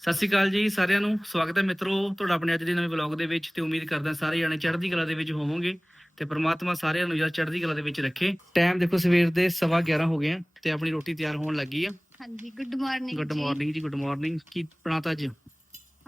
ਸਤਿ ਸ਼੍ਰੀ ਅਕਾਲ ਜੀ ਸਾਰਿਆਂ ਨੂੰ। ਸਵਾਗਤ ਹੈ ਮਿੱਤਰੋ ਤੁਹਾਡਾ ਆਪਣੇ ਅੱਜ ਦੇ ਨਵੇਂ ਵਲੌਗ ਦੇ ਵਿੱਚ ਤੇ ਉਮੀਦ ਕਰਦਾ ਸਾਰੇ ਜਾਣੇ ਚੜ੍ਹਦੀ ਕਲਾ ਦੇ ਵਿੱਚ ਹੋਵੋਗੇ ਤੇ ਪ੍ਰਮਾਤਮਾ ਸਾਰਿਆਂ ਨੂੰ ਯਾਰ ਚੜ੍ਹਦੀ ਕਲਾ ਦੇ ਵਿੱਚ ਰੱਖੇ। ਟਾਈਮ ਦੇਖੋ ਸਵੇਰ ਦੇ 11:30 ਹੋ ਗਏ ਆ ਤੇ ਆਪਣੀ ਰੋਟੀ ਤਿਆਰ ਹੋਣ ਲੱਗੀ ਆ। ਹਾਂਜੀ ਗੁੱਡ ਮਾਰਨਿੰਗ ਗੁੱਡ ਮਾਰਨਿੰਗ ਜੀ ਗੁੱਡ ਮਾਰਨਿੰਗ ਕੀ ਬਣਾਤਾ ਅੱਜ?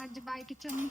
ਅੱਜ ਬਾਈਕ ਚੰਨੀ।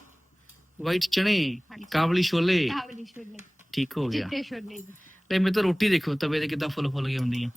ਵਾਈਟ ਹਾਂਜੀ। ਕਾਬਲੀ ਛੋਲੇ। ਕਾਬਲੀ ਛੋਲੇ। ਠੀਕ ਹੋ ਗਿਆ। ਚਿੱਟੇ ਛੋਲੇ ਜੀ। ਲੈ ਮੈਂ ਤਾਂ ਰੋਟੀ ਦੇਖੋ ਤਵੇ ਤੇ ਕਿਦਾਂ ਫੁੱਲ ਫੁੱਲ ਗਈ ਹੁੰਦੀ ਆ।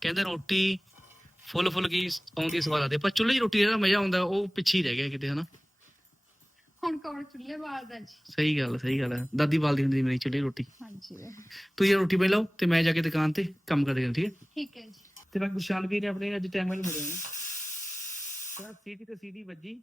ਕਹਿੰਦੇ ਰੋਟੀ ਫੁੱਲ ਫੁੱਲ ਗਈ ਆਉਂਦੀ ਸਵਾਦ ਆਦੇ ਪਰ ਚੁੱਲ੍ਹੇ ਦੀ ਰੋਟੀ ਦਾ ਜਿਹੜਾ ਮਜ਼ਾ ਆਉਂਦਾ ਉਹ ਪਿੱਛੇ ਹੀ ਰਹਿ ਗਿਆ ਕਿਤੇ ਹਨਾ? ਹੁਣ ਕੌਣ ਚੁੱਲ੍ਹੇ ਬਾਲਦਾ ਜੀ? ਸਹੀ ਗੱਲ ਸਹੀ ਗੱਲ ਹੈ। ਦਾਦੀ ਬਾਲਦੀ ਹੁੰਦੀ ਸੀ ਮੇਰੀ ਚੁੱਲ੍ਹੇ ਦੀ ਰੋਟੀ। ਹਾਂਜੀ। ਤੁਸੀਂ ਇਹ ਰੋਟੀ ਬਣਾ ਲਓ ਤੇ ਮੈਂ ਜਾ ਕੇ ਦੁਕਾਨ ਤੇ ਕੰਮ ਕਰਦੇ ਹਾਂ ਠੀਕ ਹੈ? ਠੀਕ ਹੈ ਜੀ। ਤੇ ਬਾਕੀ ਗੁਸ਼ਾਨ ਵੀਰ ਨੇ ਆਪਣੇ ਅੱਜ ਟਾਈਮ ਨਾਲ ਮੁੜੇ ਨੇ। ਤਾਂ ਸੀਟੀ ਤੇ ਸੀਟੀ ਵੱਜੀ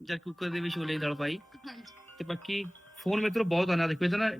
ਜਦ ਕੁੱਕਰ ਦੇ ਵਿੱਚ ਛੋਲੇ ਦੀ ਦਾਲ ਪਾਈ। ਹਾਂਜੀ। ਤੇ ਬਾਕੀ ਫੋਨ ਮਿੱਤਰੋ ਬਹੁਤ ਆਣਾ ਦੇਖੋ ਇਹਦਾ ਨਾ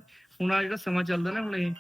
ਹੁਣ ਆ ਜਿਹੜਾ ਸਮਾਂ ਚੱਲਦਾ ਨਾ ਹੁਣ ਇਹ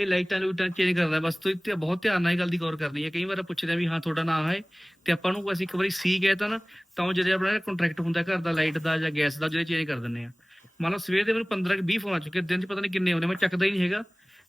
ਇਹ ਲਾਈਟਾਂ ਲੂਟਾਂ ਚੇਂਜ ਕਰਦਾ? ਬਸ ਤੁਸੀਂ ਤੇ ਬਹੁਤ ਧਿਆਨ ਨਾਲ ਇਹ ਗੱਲ ਦੀ ਗੌਰ ਕਰਨੀ ਹੈ। ਕਈ ਵਾਰ ਪੁੱਛਦੇ ਆ ਵੀ ਹਾਂ, ਤੁਹਾਡਾ ਨਾਮ ਹੈ ਤੇ ਆਪਾਂ ਨੂੰ ਅਸੀਂ ਇੱਕ ਵਾਰੀ ਸੀ ਕਹਿਤਾ ਨਾ, ਤਾਂ ਉਹ ਜਿਹੜੇ ਆਪਣਾ ਕੰਟਰੈਕਟ ਹੁੰਦਾ ਘਰ ਦਾ, ਲਾਈਟ ਦਾ ਜਾਂ ਗੈਸ ਦਾ ਜਿਹੜੇ ਚੇਂਜ ਕਰ ਦਿੰਦੇ ਆ। ਮੰਨ ਲਓ ਸਵੇਰ ਦੇ ਮੈਨੂੰ 15 ਕਿ 20 ਫੋਨ ਆ ਚੁੱਕੇ ਦਿਨ 'ਚ ਪਤਾ ਨਹੀਂ ਕਿੰਨੇ ਆਉਂਦੇ, ਮੈਂ ਚੱਕਦਾ ਹੀ ਨਹੀਂ ਹੈਗਾ।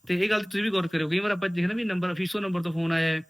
ਤੇ ਇਹ ਗੱਲ ਤੁਸੀਂ ਵੀ ਗੌਰ ਕਰਿਓ, ਕਈ ਵਾਰ ਆਪਾਂ ਦੇਖਦੇ ਵੀ ਨੰਬਰ ਅਫੀਸੋ ਨੰਬਰ ਤੋਂ ਫੋਨ ਆਇਆ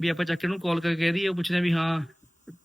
ਵੀ ਆਪਾਂ ਚੱਕ ਕੇ ਉਹਨੂੰ ਕਾਲ ਕਰਕੇ ਕਹਿ ਦਈਏ, ਉਹ ਪੁੱਛਦੇ ਆ ਵੀ ਹਾਂ,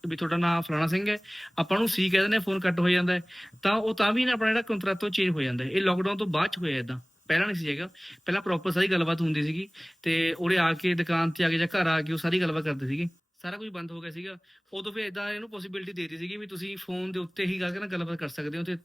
ਵੀ ਤੁਹਾਡਾ ਨਾਮ ਫਲਾਣਾ ਸਿੰਘ ਹੈ। ਆਪਾਂ ਨੂੰ ਸੀ ਕਹਿ ਦਿੰਦੇ ਫੋਨ ਕੱਟ ਹੋ ਜਾਂਦਾ ਤਾਂ ਉਹ ਤਾਂ ਵੀ ਨਾ ਆਪਣਾ ਜਿਹੜਾ ਕੰਟਰੈਕਟ ਤੋਂ ਚੇਂਜ ਹੋ ਜਾਂਦਾ ਇਹ ਲੋਕਡਾਊਨ ਤੋਂ ਬਾਅਦ ਚ ਹੋਇਆ ਇਦਾਂ ਪਹਿਲਾਂ ਨਹੀਂ ਸੀ ਹੈਗਾ। ਪਹਿਲਾਂ ਪ੍ਰੋਪਰ ਸਾਰੀ ਗੱਲਬਾਤ ਹੁੰਦੀ ਸੀਗੀ ਤੇ ਉਹਦੇ ਆ ਕੇ, ਦੁਕਾਨ ਤੇ ਆ ਕੇ ਜਾਂ ਘਰ ਆ ਕੇ ਉਹ ਸਾਰੀ ਗੱਲਬਾਤ ਕਰਦੇ ਸੀਗੇ। ਸਾਰਾ ਕੁਝ ਬੰਦ ਹੋ ਗਿਆ ਸੀਗਾ। ਉਦੋਂ ਫਿਰ ਇਦਾਂ ਇਹਨੂੰ ਪੋਸਿਬਿਲਿਟੀ ਦੇ ਦਿੱਤੀ ਸੀਗੀ ਵੀ ਤੁਸੀਂ ਫੋਨ ਦੇ ਉੱਤੇ ਹੀ ਗੱਲ ਨਾਲ ਗੱਲਬਾਤ ਕਰ ਸਕਦੇ ਹੋ ਤੇ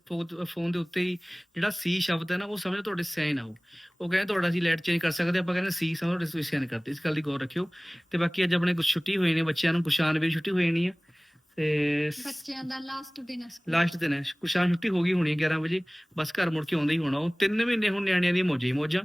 ਫੋਨ ਦੇ ਉੱਤੇ ਹੀ ਜਿਹੜਾ ਸੀ ਸ਼ਬਦ ਹੈ ਨਾ ਉਹ ਸਮਝੋ ਤੁਹਾਡੇ ਸਾਈਨ ਆ ਉਹ ਕਹਿੰਦੇ ਤੁਹਾਡਾ ਅਸੀਂ ਲੈਟ ਚੇਂਜ ਕਰ ਸਕਦੇ ਆਪਾਂ ਕਹਿੰਦੇ ਸੀ ਸਮਝੋ ਤੁਹਾਡੇ ਤੁਸੀਂ ਸਾਈਨ ਕਰਦੇ ਇਸ ਗੱਲ ਦੀ ਗੌਰ ਰੱਖਿਓ। ਤੇ ਬਾਕੀ ਅੱਜ ਆਪਣੇ ਕੁਝ ਛੁੱਟੀ ਹੋਈ ਨੇ, ਬੱਚਿਆਂ ਨੂੰ ਕੁਸ਼ਾਨ ਵੀ ਛੁੱਟੀ ਹੋਈ ਨਹੀਂ ਆ। ਤੇ ਬੱਚਿਆਂ ਦਾ ਲਾਸਟ ਦਿਨ ਹੈ ਸਕੂਲ। ਲਾਸਟ ਦਿਨ ਹੈ ਕੁਸ਼ਾਨ ਛੁੱਟੀ ਹੋ ਗਈ ਹੋਣੀ ਹੈ 11 ਵਜੇ। ਬਸ ਘਰ ਮੁੜ ਕੇ ਆਉਂਦਾ ਹੀ ਹੋਣਾ। ਉਹ ਤਿੰਨ ਮਹੀਨੇ ਹੁਣ ਨਿਆਣਿਆਂ ਦੀਆਂ ਮੌਜਾਂ ਮੌਜਾਂ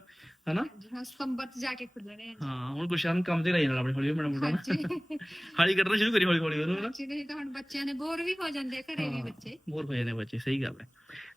ਹਨਾ? ਹਾਂ ਸਤੰਬਰ ਚ ਜਾ ਕੇ ਖੁੱਲਣੇ ਆ। ਹਾਂ ਹੁਣ ਕੁਸ਼ਾਨ ਕੰਮ ਤੇ ਲਾਈ ਜਾਣਾ ਆਪਣੇ ਹੌਲੀ ਹੌਲੀ ਬਣਾ ਬਣਾ ਹਾਲੀ ਕੱਢਣਾ ਸ਼ੁਰੂ ਕਰੀ ਹੌਲੀ ਹੌਲੀ ਉਹਨੂੰ ਹਨਾ? ਹਾਂਜੀ ਨਹੀਂ ਤਾਂ ਹੁਣ ਬੱਚਿਆਂ ਨੇ ਬੋਰ ਵੀ ਹੋ ਜਾਂਦੇ ਘਰੇ ਵੀ ਬੱਚੇ। ਬੋਰ ਹੋ ਜਾਂਦੇ ਬੱਚੇ ਸਹੀ ਗੱਲ ਹੈ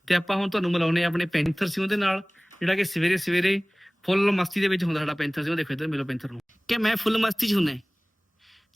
ਤੇ ਆਪਾਂ ਹੁਣ ਤੁਹਾਨੂੰ ਮਿਲਾਉਨੇ ਆ ਆਪਣੇ ਪੈਂਥਰ ਸੀ ਉਹਦੇ ਨਾਲ ਜਿਹੜਾ ਕਿ ਸਵੇਰੇ ਸਵੇਰੇ ਫੁੱਲ ਮਸਤੀ ਦੇ ਵਿੱਚ ਹੁੰਦਾ ਸਾਡਾ ਪੈਂਥਰ ਸੀ ਉਹ ਦੇਖੋ ਇੱਧਰ ਮਿਲੋ ਪੈਂਥਰ ਨੂੰ ਕਿ ਮੈਂ ਫੁੱਲ ਮਸਤੀ ਚ ਹੁੰਨਾ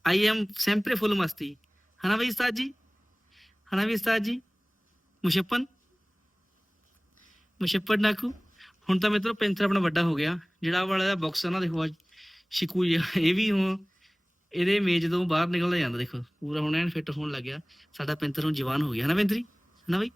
ਆਈ ਐਮ sempre ਫੁੱਲ ਮਸਤੀ। ਹਨਾ ਬਈ ਉਸਤਾਦ ਜੀ? ਹਨਾ ਵੀ ਉਸਤਾਦ ਜੀ? ਮੁਸ਼ੱਪਨ ਮੁਸ਼ੱਪਨ ਨਾਕੂ? ਹੁਣ ਤਾਂ ਮੇਤਰੋ ਪੈਂਥਰ ਆਪਣਾ ਵੱਡਾ ਹੋ ਗਿਆ। ਜਿਹੜਾ ਆਹ ਵਾਲਾ ਬਾਕਸ ਹੈ ਨਾ, ਦੇਖੋ ਸ਼ਿਕੂ ਇਹ ਵੀ ਹੁਣ ਇਹਦੇ ਮੇਜ਼ ਤੋਂ ਬਾਹਰ ਨਿਕਲਦਾ ਜਾਂਦਾ, ਦੇਖੋ। ਪੂਰਾ ਹੁਣ ਐਨ ਫਿੱਟ ਹੋਣ ਲੱਗ ਗਿਆ ਸਾਡਾ ਪੈਂਥਰ ਹੁਣ ਜਵਾਨ ਹੋ ਗਿਆ। ਹੈ ਹਨਾ ਪੈਂਥਰੀ ਨਾ ਬਈ?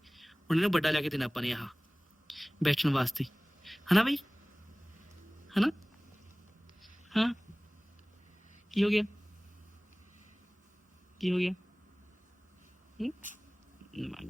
ਹੁਣ ਇਹਨੂੰ ਵੱਡਾ ਲਿਆ ਕੇ ਦੇਣਾ ਆਪਾਂ ਨੇ ਆਹ ਬੈਠਣ ਵਾਸਤੇ। ਹੈ ਹਨਾ ਬਈ? ਨਾ ਹਾਂ? ਕੀ ਹੋ ਗਿਆ? ਕੀ ਹੋ ਗਿਆ? ਨਾ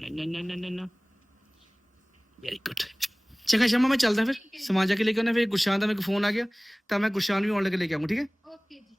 ਨਾ ਨਾ ਨਾ ਨਾ ਨਾ ਵੈਰੀ ਗੁੱਡ ਚੰਗਾ ਸ਼ਮਾ ਮੈਂ ਚੱਲਦਾ ਫਿਰ। ਸਮਾਨ ਜਾ ਕੇ ਲੈ ਕੇ ਆਉਣਾ ਫਿਰ ਗੁਰਸ਼ਾਨ ਦਾ ਮੇਰੇ ਕੋਲ ਫੋਨ ਆ ਗਿਆ ਤਾਂ ਮੈਂ ਗੁਰਸ਼ਾਨ ਵੀ ਆਉਣ ਲੱਗੇ ਲੈ ਕੇ ਆਉਂਗਾ ਠੀਕ ਹੈ? ਓਕੇ ਜੀ।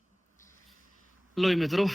ਲੋ ਜੀ ਮਿੱਤਰੋ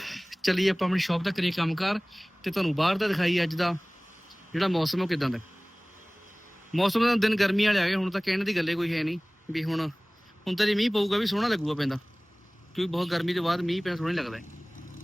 ਚੱਲੀਏ ਆਪਾਂ ਆਪਣੀ ਸ਼ਾਪ ਦਾ ਕਰੀਏ ਕੰਮਕਾਰ ਤੇ ਤੁਹਾਨੂੰ ਬਾਹਰ ਦਾ ਦਿਖਾਈ ਅੱਜ ਦਾ ਜਿਹੜਾ ਮੌਸਮ ਹੈ ਉਹ ਕਿਦਾਂ ਦਾ। ਮੌਸਮ ਦਾ ਦਿਨ ਗਰਮੀ ਵਾਲੇ ਆ ਗਏ ਹੁਣ ਤਾਂ ਕਹਿਣ ਦੀ ਗੱਲੇ ਕੋਈ ਹੈ ਨਹੀਂ ਵੀ ਹੁਣ ਹੁਣ ਤਾਂ ਜੇ ਮੀਂਹ ਪਊਗਾ ਵੀ ਸੋਹਣਾ ਲੱਗੂਗਾ ਪੈਂਦਾ ਕਿਉਂਕਿ ਬਹੁਤ ਗਰਮੀ ਤੋਂ ਬਾਅਦ ਮੀਂਹ ਪੈਣਾ ਸੋਹਣਾ ਨਹੀਂ ਲੱਗਦਾ ਹੈ।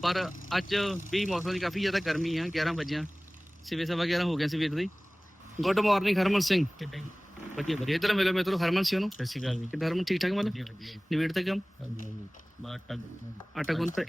ਪਰ ਅੱਜ ਵੀ ਮੌਸਮ 'ਚ ਕਾਫੀ ਜ਼ਿਆਦਾ ਗਰਮੀ ਆ 11 ਵਜੇ ਸਵੇਰੇ ਸਵਾ 11 ਹੋ ਗਿਆ ਸਵੇਰ ਦੀ। Good morning Harman Singh. ਵਧੀਆ ਵਧੀਆ। ਇਧਰ ਮਿਲੋ ਮਿੱਤਰੋ ਹਰਮਨ ਸਿੰਘ ਨੂੰ ਸਤਿ ਸ਼੍ਰੀ ਅਕਾਲ ਜੀ। ਕਿਦਾਂ ਹਰਮਨ ਠੀਕ ਠਾਕ ਵਧੀਆ ਨਿਬੇੜ ਤੱਕ ਕੰਮ? ਬਾਟਾ ਆਟਾ ਗੁੰਨ ਤਾਂ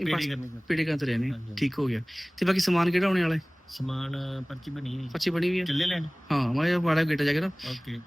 ਪੀੜੀ ਕੰਤ ਰਹੇ ਨੇ। ਠੀਕ ਹੋ ਗਿਆ। ਤੇ ਬਾਕੀ ਸਮਾਨ ਕਿਹੜਾ ਹੋਣੇ ਵਾਲਾ ਹੈ? ਸਮਾਨ ਪਰਚੀ ਬਣੀ ਹੋਈ ਪੱਚੀ ਬਣੀ ਵੀ ਹੈ? ਚੱਲੇ ਲੈਣ? ਹਾਂ ਮੈਂ ਇਹ ਵਾੜਾ ਗੇਟਾ ਜਾ ਕੇ ਨਾ। ਓਕੇ।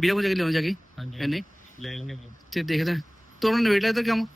ਵੀਰਾ ਕੋਲ ਜਾ ਕੇ ਲਿਆਉਣਾ ਜਾ ਕੇ। ਹਾਂਜੀ। ਇਹਨੇ ਲੈ ਲੈਣੇ ਤੇ ਦੇਖਦਾ ਤੂੰ ਉਹਨਾਂ ਨਵੇੜ ਲਿਆ ਇੱਧਰ ਕੰਮ?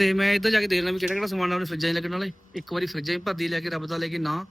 ਤੇ ਮੈਂ ਇੱਧਰ ਜਾ ਕੇ ਦੇਖ ਲੈਣਾ ਵੀ ਕਿਹੜਾ ਕਿਹੜਾ ਸਮਾਨ ਆਪਣੇ ਫਰਿੱਜਾਂ 'ਚ ਲੱਗਣ ਵਾਲੇ। ਇੱਕ ਵਾਰੀ ਫਰਿੱਜਾਂ 'ਚ ਭਰਦੀ ਲੈ ਕੇ ਰੱਬ ਦਾ ਲੈ ਕੇ ਨਾ।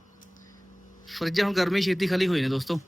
ਫਰਿੱਜਾਂ ਹੁਣ ਗਰਮੀ ਛੇਤੀ ਖਾਲੀ ਹੋਏ ਨੇ ਦੋਸਤੋ।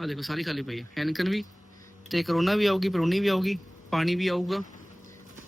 ਆ ਦੇਖੋ, ਸਾਰੀ ਖਾਲੀ ਪਈ ਹੈ ਹੈਨਕਨ ਵੀ ਤੇ ਕਰੋਨਾ ਵੀ ਆਊਗੀ ਪਰੋਨੀ ਵੀ ਆਊਗੀ, ਪਾਣੀ ਵੀ ਆਊਗਾ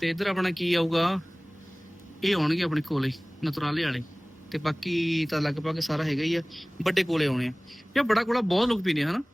ਤੇ ਇੱਧਰ ਆਪਣਾ ਕੀ ਆਊਗਾ? ਇਹ ਆਉਣਗੇ ਆਪਣੇ ਕੋਲੇ, ਨਤਰਾਲੇ ਵਾਲੇ। ਤੇ ਬਾਕੀ ਤਾਂ ਲਗਭਗ ਸਾਰਾ ਹੈਗਾ ਹੀ ਆ, ਵੱਡੇ ਕੋਲੇ ਆਉਣੇ ਆ। ਇਹ ਬੜਾ ਕੋਲਾ ਬਹੁਤ ਲੋਕ ਪੀਨੇ ਆ, ਹਨਾ? ਹਾਂਜੀ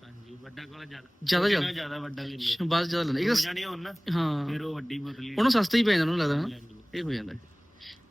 ਵੱਡਾ ਕੋਲ ਜ਼ਿਆਦਾ। ਜ਼ਿਆਦਾ ਜ਼ਿਆਦਾ? ਜ਼ਿਆਦਾ ਵੱਡਾ ਲੈ ਲਿਓ ਬਸ ਜ਼ਿਆਦਾ ਲੈਂਦੇ ਹੋ ਇਹ ਜਾਣੀ ਹੁਣ ਨਾ ਤਾਂ- ਹਾਂ। ਫਿਰ ਉਹ ਵੱਡੀ ਬੋਤਲ ਉਹਨੂੰ ਸਸਤਾ ਹੀ ਪੈ ਜਾਂਦਾ ਉਹਨੂੰ ਲੱਗਦਾ ਹਨਾ? ਇਹ ਹੋ ਜਾਂਦਾ।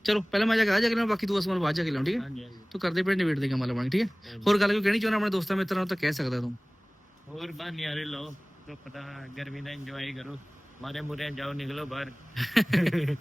ਚਲੋ ਪਹਿਲਾਂ ਮੈਂ ਜਾ ਕੇ ਆ ਜਾ ਕੇ ਲੈਣਾ, ਬਾਕੀ ਤੂੰ ਅਸਮਾਨ ਬਾਅਦ ਜਾ ਕੇ ਲਾਉਂ ਠੀਕ ਹੈ? ਹਾਂਜੀ ਹਾਂਜੀ। ਤੂੰ ਕਰਦੇ ਪੜੇ ਨਿਬੇੜ ਦੇ ਕੰਮ ਲਵਾਂਗੇ ਠੀਕ ਹੈ? ਹੋਰ ਗੱਲ ਕੋਈ ਕਹਿਣੀ ਚਾਹੁੰਦਾ ਆਪਣੇ ਦੋਸਤਾਂ ਮਿੱਤਰਾਂ ਨੂੰ ਤਾਂ ਕਹਿ ਸਕਦਾ ਤੂੰ। ਹੋਰ ਬਾ ਨਿਆਰੇ ਲਓ तो ਪਤਾ ਗਰਮੀ ਦਾ ਇੰਜੋਏ ਕਰੋ। ਮਾਰੇ ਮੁਰੇ ਜਾਓ ਨਿਕਲੋ ਬਾਹਰ।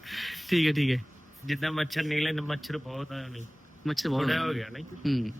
ਠੀਕ ਹੈ ਠੀਕ ਹੈ। ਜਿੱਦਾਂ ਮੱਛਰ ਨਿਕਲੇ ਨਾ ਮੱਛਰ ਬਹੁਤ ਆ ਨਹੀਂ ਮੱਛਰ ਬਹੁਤ ਥੋੜਾ ਹੋ ਗਿਆ ਨਹੀਂ ਹੂੰ।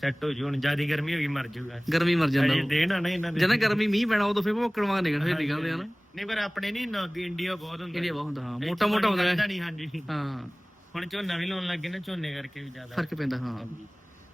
ਸੈੱਟ ਹੋ ਜੂ ਹੁਣ ਜ਼ਿਆਦਾ ਗਰਮੀ ਹੋ ਗਈ ਮਰ ਜਾਊਗਾ ਗਰਮੀ ਮਰ ਜਾਂਦਾ ਅਜੇ ਦੇਣ ਨਾ ਇਹਨਾਂ ਨੇ ਜਦੋਂ ਗਰਮੀ ਮੀਂਹ ਪੈਣਾ ਉਦੋਂ ਫਿਰ ਭੋਕਣ ਵਾਂਗ ਨਿਕਲ ਫਿਰ ਨਿਕਲਦੇ ਆ ਨਾ। ਨਹੀਂ ਪਰ ਆਪਣੇ ਨਹੀਂ ਨਾ ਇੰਡੀਆ ਬਹੁਤ ਹੁੰਦਾ। ਇੰਡੀਆ ਬਹੁਤ ਹੁੰਦਾ ਹਾਂ ਇੱਥੇ ਮੋਟਾ ਮੋਟਾ ਹੁੰਦਾ ਹੈ। ਲੱਗਦਾ ਨਹੀਂ ਹਾਂਜੀ। ਹਾਂ। ਹੁਣ ਝੋਨਾ ਵੀ ਲਾਉਣ ਲੱਗੇ ਨਾ ਝੋਨੇ ਕਰਕੇ ਵੀ ਜ਼ਿਆਦਾ। ਫ਼ਰਕ ਪੈਂਦਾ ਹਾਂ।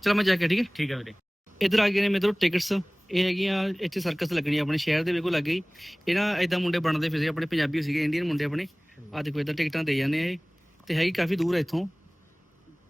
ਚਲ ਮੈਂ ਜਾ ਕੇ ਠੀਕ ਹੈ? ਠੀਕ ਆ ਵੀਰੇ। ਇਧਰ ਆ ਗਏ ਨੇ ਮੇਰੇ ਟਿਕਟਸ ਇਹ ਹੈਗੀਆਂ ਇੱਥੇ ਸਰਕਸ ਲੱਗਣੀ ਆਪਣੇ ਸ਼ਹਿਰ ਦੇ ਬਿਲਕੁਲ ਲੱਗੇ ਹੀ। ਇਹ ਨਾ ਇਦਾਂ ਮੁੰਡੇ ਬਣਦੇ ਫਿਰਦੇ ਆਪਣੇ ਪੰਜਾਬੀ ਸੀਗੇ ਇੰਡੀਅਨ ਮੁੰਡੇ ਆਪਣੇ। ਆ ਦੇਖੋ ਇਦਾਂ ਟਿਕਟਾਂ ਦੇ ਜਾਂਦੇ ਆ ਇਹ। ਤੇ ਹੈਗੀ ਕਾਫੀ ਦੂਰ ਹੈ ਇੱਥੋਂ।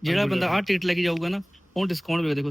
ਜਿਹੜਾ ਬੰਦਾ ਆਹ ਟਿਕਟ ਲੈ ਕੇ ਜਾਊਗਾ ਨਾ ਉਹ ਡਿਸਕਾਊਂਟ ਵੇਖ ਦੇਖੋ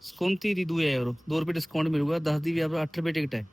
ਸਕੁੰਤੀ ਦੀ 2 ਯੂਰੋ 2 ਰੁਪਏ ਡਿਸਕਾਊਂਟ ਮਿਲੂਗਾ 10 ਦੀ ਵੀ ਆਪ 8 ਰੁਪਏ ਟਿਕਟ ਹੈ।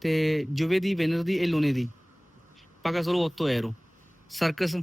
ਤੇ ਜੁਵੇ ਦੀ ਵਿਨਰ ਦੀ ਇਹ ਲੋਨੇ ਦੀ। ਪਾਕਾ ਸੋਲੋ 8 ਯੂਰੋ ਸਰਕਸ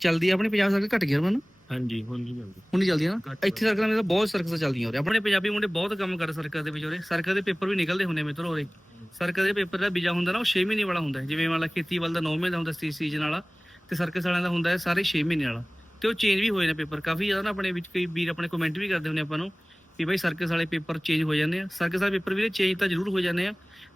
ਚੱਲਦੀ ਆਪਣੀ ਪੰਜਾਬ ਸਰਕਸ ਘਟ ਗਿਆ ਮਨ ਹਾਂਜੀ ਹੁਣ ਨਹੀਂ ਮਿਲਦੀ ਹੁਣ ਨਹੀਂ ਚੱਲਦੀ ਨਾ? ਇੱਥੇ ਸਰਕਲਾਂ ਦੇ ਤਾਂ ਬਹੁਤ ਸਰਕਸ ਚੱਲਦੀਆਂ ਹੋ ਆਪਣੇ ਪੰਜਾਬੀ ਮੁੰਡੇ ਬਹੁਤ ਕੰਮ ਕਰਦੇ ਸਰਕਸ ਦੇ ਵਿੱਚ ਸਰਕਸ ਦੇ ਪੇਪਰ ਵੀ ਨਿਕਲਦੇ ਹੁੰਦੇ ਮਿੱਤਰੋ ਉਰੇ। ਸਰਕਸ ਦੇ ਪੇਪਰ ਦਾ ਵੀਜ਼ਾ ਹੁੰਦਾ ਨਾ ਉਹ 6 ਮਹੀਨੇ ਵਾਲਾ ਹੁੰਦਾ। ਜਿਵੇਂ ਵਾਲਾ ਖੇਤੀ ਵੱਲ ਦਾ 9 ਮਹੀਨੇ ਦਾ ਹੁੰਦਾ ਸੀ ਸੀਜ਼ਨ ਵਾਲਾ। ਤੇ ਸਰਕਸ ਵਾਲਿਆਂ ਦਾ ਹੁੰਦਾ ਹੈ ਸਾਰੇ 6 ਮਹੀਨੇ ਵਾਲਾ। ਤੇ ਉਹ ਚੇਂਜ ਵੀ ਹੋਏ ਨੇ ਪੇਪਰ। ਕਾਫੀ ਜ਼ਿਆਦਾ ਨਾ ਆਪਣੇ ਵਿੱਚ ਕਈ ਵੀਰ ਆਪਣੇ ਕਮੈਂਟ ਵੀ ਕਰਦੇ ਹੁੰਦੇ ਆਪਾਂ ਨੂੰ ਵੀ ਭਾਈ ਸਰਕਸ ਵਾਲੇ ਪੇਪਰ ਚੇਂਜ ਹੋ ਜਾਂਦੇ ਆ। ਸਰਕਸ ਵਾਲੇ ਪੇਪਰ ਵੀ ਚੇਂਜ ਤਾਂ ਜ਼ਰੂਰ ਹੋ ਜਾਂਦੇ ਆ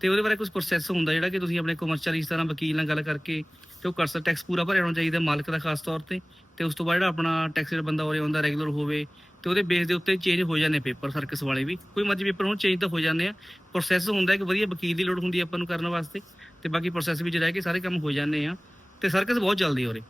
ਤੇ ਉਹਦੇ ਬਾਰੇ ਕੁਝ ਪ੍ਰੋਸੈਸ ਹੁੰਦਾ ਜਿਹੜਾ ਕਿ ਤੁਸੀਂ ਆਪਣੇ ਕਮਰਸ਼ੀਅਲ ਇਸ ਤਰ੍ਹਾਂ ਵਕੀਲ ਨਾਲ ਗੱਲ ਕਰਕੇ ਤੇ ਉਹ ਕਰਸਰ ਟੈਕਸ ਪੂਰਾ ਭਰਿਆ ਹੋਣਾ ਚਾਹੀਦਾ ਮਾਲਕ ਦਾ ਖਾਸ ਤੌਰ ਤੇ ਤੇ ਉਸ ਤੋਂ ਬਾਅਦ ਜਿਹੜਾ ਆਪਣਾ ਟੈਕਸ ਜਿਹੜਾ ਬੰਦਾ ਉਰੇ ਆਉਂਦਾ ਰੈਗੂਲਰ ਹੋਵੇ ਤੇ ਉਹਦੇ ਬੇਸ ਦੇ ਉੱਤੇ ਚੇਂਜ ਹੋ ਜਾਂਦੇ ਪੇਪਰ ਸਰਕਸ ਵਾਲੇ ਵੀ। ਕੋਈ ਮਰਜ਼ੀ ਪੇਪਰ ਹੋਣ ਚੇਂਜ ਤਾਂ ਹੋ ਜਾਂਦੇ ਆ। ਪ੍ਰੋਸੈਸ ਹੁੰਦਾ ਕਿ ਵਧੀਆ ਵਕੀਲ ਦੀ ਲੋੜ ਹੁੰਦੀ ਆਪਾਂ ਨੂੰ ਕਰਨ ਵਾਸਤੇ ਤੇ ਬਾਕੀ ਪ੍ਰੋਸੈਸ ਵਿੱਚ ਰਹਿ ਕੇ ਸਾਰੇ ਕੰਮ ਹੋ ਜਾਂਦੇ ਆ ਤੇ ਸਰਕਸ ਬਹੁਤ ਚੱਲਦੀ ਉਰੇ।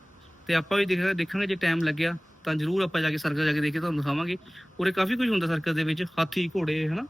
ਤੇ ਆਪਾਂ ਵੀ ਦੇਖਾਂਗੇ ਦੇਖਾਂਗੇ ਜੇ ਟਾਈਮ ਲੱਗਿਆ ਤਾਂ ਜ਼ਰੂਰ ਆਪਾਂ ਜਾ ਕੇ ਸਰਕਸ ਜਾ ਕੇ ਦੇਖ ਕੇ ਤੁਹਾਨੂੰ ਦਿਖਾਵਾਂਗੇ। ਉਰੇ ਕਾਫੀ ਕੁਝ ਹੁੰਦਾ ਸਰਕਸ ਦੇ ਵਿੱਚ ਹਾਥੀ ਘੋੜੇ ਹਨਾ?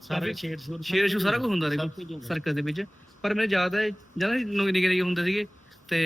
ਸਾਰੇ ਸ਼ੇਰ ਸ਼ੂਰ ਸ਼ੇਰ ਸ਼ੂ ਸਾਰਾ ਕੁਝ ਹੁੰਦਾ ਦੇਖੋ। ਸਰਕਸ ਦੇ ਵਿੱਚ। ਪਰ ਮੈਨੂੰ ਯਾਦ ਹੈ ਜਦੋਂ ਨਿੱਕੇ ਨਿੱਕੇ ਹੁੰਦੇ ਸੀਗੇ ਤੇ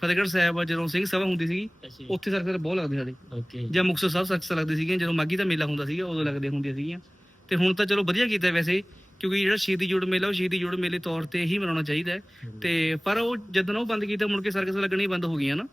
ਫਤਿਹਗੜ੍ਹ ਸਾਹਿਬ ਜਦੋਂ ਸਿੰਘ ਸਭਾ ਹੁੰਦੀ ਸੀਗੀ ਅਸੀਂ ਉੱਥੇ ਸਰਕਸ ਬਹੁਤ ਲੱਗਦੇ ਸਾਡੇ। ਓਕੇ। ਜਾਂ ਮੁਕਤਸਰ ਸਾਹਿਬ ਸਰਕਸ ਲੱਗਦੇ ਸੀਗੇ ਜਦੋਂ ਮਾਗੀ ਦਾ ਮੇਲਾ ਹੁੰਦਾ ਸੀਗਾ ਉਦੋਂ ਲੱਗਦੇ ਹੁੰਦੀਆਂ ਸੀਗੀਆਂ। ਤੇ ਹੁਣ ਤਾਂ ਚਲੋ ਵਧੀਆ ਕੀਤਾ ਵੈਸੇ। ਕਿਉਂਕਿ ਜਿਹੜਾ ਸ਼ਹੀਦੀ ਜੋੜ ਮੇਲਾ ਉਹ ਸ਼ਹੀਦੀ ਜੋੜ ਮੇਲੇ ਤੌਰ ਤੇ ਹੀ ਮਨਾਉਣਾ ਚਾਹੀਦਾ ਹੈ। ਤੇ ਪਰ ਉਹ ਜਦੋਂ ਉਹ ਬੰਦ ਕੀਤਾ ਮੁੜ ਕੇ ਸਰਕਸ ਲੱਗਣੀ ਬੰਦ ਹੋ ਗਈਆਂ ਨਾ।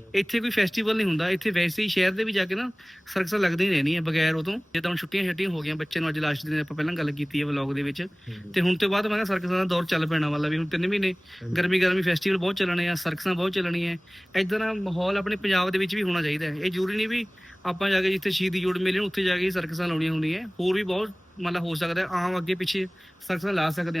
ਇੱਥੇ ਕੋਈ ਫੈਸਟੀਵਲ ਨਹੀਂ ਹੁੰਦਾ। ਇੱਥੇ ਵੈਸੇ ਹੀ ਸ਼ਹਿਰ ਦੇ ਵੀ ਜਾ ਕੇ ਨਾ ਸਰਕਸ ਲੱਗਦੇ ਹੀ ਰਹਿਣੀ ਹੈ ਬਗੈਰ ਉਹ ਤੋਂ। ਜਿੱਦਾਂ ਹੁਣ ਛੁੱਟੀਆਂ ਛੱਟੀਆਂ ਹੋ ਗਈਆਂ ਬੱਚੇ ਨੂੰ ਅੱਜ ਲਾਸਟ ਦਿਨ ਆਪਾਂ ਪਹਿਲਾਂ ਗੱਲ ਕੀਤੀ ਹੈ ਵਲੌਗ ਦੇ ਵਿੱਚ। ਤੇ ਹੁਣ ਤੋਂ ਬਾਅਦ ਮੈਂ ਕਿਹਾ ਸਰਕਸਾਂ ਦਾ ਦੌਰ ਚੱਲ ਪੈਣਾ ਵਾਲਾ ਵੀ। ਹੁਣ ਤਿੰਨ ਮਹੀਨੇ ਗਰਮੀ ਗਰਮੀ ਫੈਸਟੀਵਲ ਬਹੁਤ ਚੱਲਣੇ ਆ ਸਰਕਸਾਂ ਬਹੁਤ ਚੱਲਣੀਆਂ। ਐਦਾਂ ਦਾ ਮਾਹੌਲ ਆਪਣੇ ਪੰਜਾਬ ਦੇ ਵਿੱਚ ਵੀ ਹੋਣਾ ਚਾਹੀਦਾ ਹੈ। ਇਹ ਜ਼ਰੂਰੀ ਨਹੀਂ ਵੀ ਆਪਾਂ ਜਾ ਕੇ ਜਿੱਥੇ ਸ਼ਹੀਦੀ ਜੋੜ ਮੇਲੇ ਨੂੰ ਉੱਥੇ ਜਾ ਕੇ ਹੀ ਸਰਕਸਾਂ ਲਾਉਣੀਆਂ ਹੁੰਦੀਆਂ ਹੋਰ ਵੀ ਬਹੁਤ ਮਤਲਬ ਹੋ ਸਕਦਾ ਹੈ, ਆਮ ਅੱਗੇ ਪਿੱਛੇ ਸਰਕਸਾਂ ਲਾ ਸਕਦੇ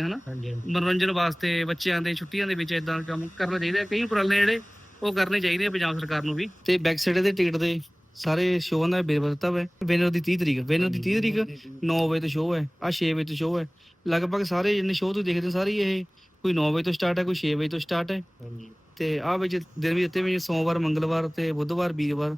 ਹਨ? ਹਾਂਜੀ ਮਨੋਰੰਜਨ ਵਾਸਤੇ ਬੱਚਿਆਂ ਦੇ ਛੁੱਟੀਆਂ ਦੇ ਵਿੱਚ ਇਦਾਂ ਕੰਮ ਕਰਨਾ ਚਾਹੀਦਾ ਹੈ। ਕਈ ਉਪਰਾਲੇ ਜਿਹੜੇ ਉਹ ਕਰਨੇ ਚਾਹੀਦੇ ਆ ਪੰਜਾਬ ਸਰਕਾਰ ਨੂੰ ਵੀ। ਤੇ ਬੈਕ ਸਾਈਡ ਦੇ ਟਿਕਟ ਦੇ ਸਾਰੇ ਸ਼ੋਅ ਦਾ ਦਿੱਤਾ ਹੋਇਆ ਵਿਨਰ ਦੀ 30 ਤਰੀਕ ਵਿਨਰ ਦੀ 30 ਤਰੀਕ 9 ਵਜੇ ਤੋਂ ਸ਼ੋਅ ਹੈ ਆ 6 ਵਜੇ ਤੋਂ ਸ਼ੋਅ ਹੈ। ਲਗਭਗ ਸਾਰੇ ਜਿੰਨੇ ਸ਼ੋਅ ਤੁਸੀਂ ਦੇਖਦੇ ਹੋ ਸਾਰੇ ਹੀ ਇਹ ਕੋਈ 9 ਵਜੇ ਤੋਂ ਸਟਾਰਟ ਹੈ ਕੋਈ 6 ਵਜੇ ਤੋਂ ਸਟਾਰਟ ਹੈ। ਹਾਂਜੀ। ਤੇ ਆ ਵਿੱਚ ਦਿਨ ਵੀ ਦਿੱਤੇ ਵੀ ਸੋਮਵਾਰ ਮੰਗਲਵਾਰ ਤੇ ਬੁੱਧਵਾਰ ਵੀਰਵਾਰ।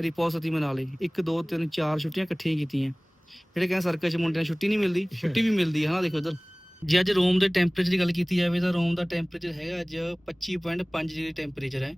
ਰਿਪੋਸ ਅਤੀ ਮਨਾ ਲਈ। 1 2 3 4 ਛੁੱਟੀਆਂ ਇਕੱਠੀਆਂ ਕੀਤੀਆਂ। ਜਿਹੜੇ ਕਹਿੰਦੇ ਸਰਕਸ ਚ ਮੁੰਡਿਆਂ ਨੂੰ ਛੁੱਟੀ ਨਹੀਂ ਮਿਲਦੀ, ਛੁੱਟੀ ਵੀ ਮਿਲਦੀ ਹੈ ਹਨਾ ਦੇਖੋ ਇੱਧਰ। ਜੇ ਅੱਜ ਰੋਮ ਦੇ ਟੈਂਪਰੇਚਰ ਦੀ ਗੱਲ ਕੀਤੀ ਜਾਵੇ ਤਾਂ ਰੋਮ ਦਾ ਟੈਂਪਰੇਚਰ ਹੈਗਾ ਅੱਜ 25.5 ਡਿਗਰੀ ਟੈਂਪਰੇਚਰ ਹੈ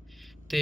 ਤੇ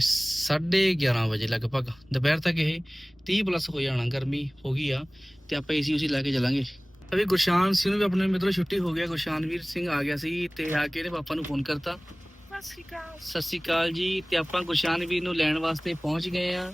11:30 ਵਜੇ ਲਗਭਗ, ਦੁਪਹਿਰ ਤੱਕ ਇਹ 30 ਪਲੱਸ ਹੋ ਜਾਣਾ, ਗਰਮੀ ਹੋ ਗਈ ਆ, ਤੇ ਆਪਾਂ ਏਸੀ ਉਸੀ ਲਾ ਕੇ ਚੱਲਾਂਗੇ। ਅਭੀ ਗੁਰਸ਼ਾਨ ਸਿੰਘ ਨੂੰ ਵੀ ਆਪਣੇ ਮਿੱਤਰੋ ਛੁੱਟੀ ਹੋ ਗਿਆ, ਗੁਰਸ਼ਾਨਵੀਰ ਸਿੰਘ ਆ ਗਿਆ ਸੀ ਤੇ ਆ ਕੇ ਇਹਨੇ ਪਾਪਾ ਨੂੰ ਫੋਨ ਕਰਤਾ। ਸਤਿ ਸ਼੍ਰੀ ਅਕਾਲ ਜੀ ਤੇ ਆਪਾਂ ਗੁਰਸ਼ਾਨਵੀਰ ਨੂੰ ਲੈਣ ਵਾਸਤੇ ਪਹੁੰਚ ਗਏ ਆ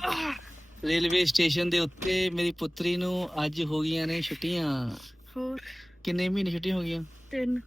ਰੇਲਵੇ ਸਟੇਸ਼ਨ ਦੇ ਉੱਤੇ ਮੇਰੀ ਪੁੱਤਰੀ ਨੂੰ ਅੱਜ ਹੋ ਗਈਆਂ ਨੇ ਛੁੱਟੀਆਂ। ਹੋਰ? ਕਿੰਨੇ ਮਹੀਨੇ ਛੁੱਟੀਆਂ ਹੋ ਗਈਆਂ? ਤਿੰਨ।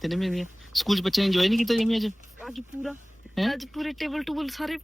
ਤਿੰਨ ਮਹੀਨੇ? ਸਕੂਲ 'ਚ ਬੱਚੇ ਨੇ ਇੰਜੋਏ ਨਹੀਂ ਕੀਤਾ ਜਿਵੇਂ ਅੱਜ ਅੱਜ ਪੂਰਾ। ਹੈਂ? ਅੱਜ ਪੂਰੇ ਟੇਬਲ ਟੂਬਲ ਸਾਰੇ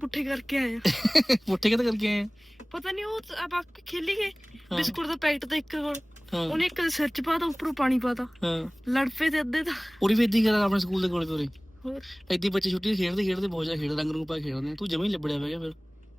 ਪੁੱਠੇ ਕਰਕੇ ਆਏ ਆ। ਪੁੱਠੇ ਕਿਤੇ ਕਰਕੇ ਆਏ ਆ? ਪਤਾ ਨਹੀਂ ਉਹ ਆਪਾਂ ਖੇਲੀ ਗਏ। ਹਾਂ। ਬਿਸਕੁਟ ਦਾ ਪੈਕਟ ਤਾਂ ਇੱਕ ਕੋਲ। ਹਾਂ। ਉਹਨੇ ਇੱਕ ਸਿਰ ਚ ਪਾਤਾ ਉੱਪਰੋਂ ਪਾਣੀ ਪਾਤਾ। ਹਾਂ। ਲੜ ਪਏ ਤੇ ਅੱਧੇ ਤਾਂ। ਉਰੀ ਵੀ ਇਦਾਂ ਕਰਾਂ ਆਪਣੇ ਸਕੂਲ ਦੇ ਕੋਲ ਹੋਰ ਏਦੀ ਬੱਚੇ ਛੁੱਟੀ ਖੇਡਦੇ ਖੇਡਦੇ ਬਹੁਤ ਜ਼ਿਆਦਾ ਖੇਡ ਰੰਗ ਰੰਗ ਪਾ ਕੇ ਖੇਡਦੇ ਆ। ਤੂੰ ਜਮਾ ਹੀ ਲੱਭੜਿਆ ਪੈ ਗਿਆ ਫਿਰ।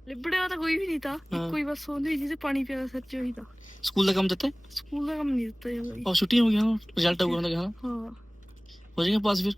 ਲਿਬੜਿਆ ਤਾਂ ਕੋਈ ਵੀ ਨਹੀਂ ਤਾਂ ਹਾਂ। ਇੱਕੋ ਹੀ ਬਸ ਉਹਨੇ ਜਿਹਦੇ ਪਾਣੀ ਪਿਆ ਸਿਰ ਚ ਉਹੀ ਤਾਂ। ਸਕੂਲ ਦਾ ਕੰਮ ਦਿੱਤਾ ਸਕੂਲ ਦਾ ਕੰਮ ਨਹੀਂ ਦਿੱਤਾ ਜਾਂਦਾ ਜੀ ਉਹ ਛੁੱਟੀਆਂ ਹੋ ਗਈਆਂ ਰਿਜ਼ਲਟ ਆਊਗਾ ਉਹਨਾਂ ਦਾ ਹਾਂ ਹਾਂ। ਹੋ ਜਾਏਗਾ ਪਾਸ ਫਿਰ?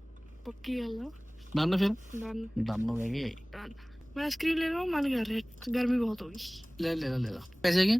ਪੱਕੀ ਗੱਲ ਆ। ਡਨ ਫਿਰ? ਡਨ। ਡਨ ਹੋ ਗਏ। ਡਨ। ਮੈਂ ਆਈਸਕ੍ਰੀਮ ਲੈ ਲਵਾਂ ਮਨ ਕਰ ਰਿਹਾ ਗਰਮੀ ਬਹੁਤ ਹੋ ਗਈ। ਲੈ ਲੈ ਲੈ ਲੈ ਲਾ। ਪੈਸੇ ਹੈਗੇ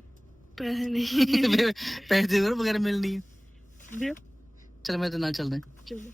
ਪੈਸੇ ਨਹੀਂ। ਪੈਸੇ ਦੇ ਦੋ ਵਗੈਰਾ ਮਿਲਣੀ ਹੈ ਦਿਓ। ਚਲ ਮੈਂ ਤੇ ਨਾਲ ਚੱਲਦਾ। ਚਲੋ।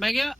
ਮੈਂ ਕਿਹਾ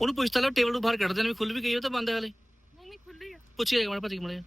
ਉਹਨੂੰ ਪੁੱਛਤਾ ਲਓ ਟੇਬਲ ਤੋਂ ਬਾਹਰ ਕੱਢ ਦੇਣ ਵੀ ਖੁੱਲ ਵੀ ਗਈ ਉਹ ਤਾਂ ਬੰਦ ਹੈ ਹਲੇ। ਨਹੀਂ ਨਹੀਂ ਖੁੱਲੀ ਆ। ਪੁੱਛਿਆ ਇੱਕ ਮਿੰਟ ਭਾਜੀ ਮੜੇ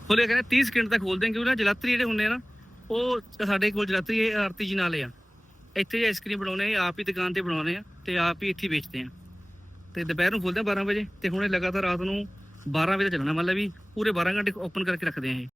ਖੋਲੇ ਕਹਿੰਦੇ 30 ਸਕਿੰਟ ਤੱਕ ਖੋਲਦੇ ਆ ਕਿਉਂਕਿ ਨਾ ਜਲਾਤਰੀ ਜਿਹੜੇ ਹੁੰਦੇ ਆ ਨਾ ਉਹ ਸਾਡੇ ਕੋਲ ਜਲਾਤਰੀ ਇਹ ਆਰਤੀ ਜੀ ਨਾਲੇ ਆ। ਇੱਥੇ ਜੇ ਆਈਸਕ੍ਰੀਮ ਬਣਾਉਣੇ ਆ ਆਪ ਹੀ ਦੁਕਾਨ ਤੇ ਬਣਾਉਣੇ ਆ ਤੇ ਆਪ ਹੀ ਇੱਥੇ ਵੇਚਦੇ ਆ। ਤੇ ਦੁਪਹਿਰ ਨੂੰ ਖੋਲਦੇ ਆ 12 ਵਜੇ ਤੇ ਹੁਣ ਇਹ ਲਗਾਤਾਰ ਰਾਤ ਨੂੰ 12 ਵਜੇ ਤੱਕ ਚੱਲਣਾ ਮਤਲਬ ਵੀ ਪੂਰੇ 12 ਘੰਟੇ ਓਪਨ ਕਰਕੇ ਰੱਖਦੇ ਆ ਇਹ।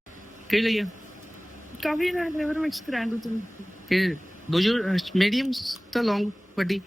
ਕਿਹੜੀ ਲਈ ਆ? ਕਾਫੀ ਨਾ ਫਲੇਵਰ ਮਿਕਸ ਕਰਾਂਡ ਤੁਮ ਕਿ ਦੋ ਜੋ ਮੀਡੀਅਮ ਤਾਂ ਲੌਂਗ ਵੱਡੀ।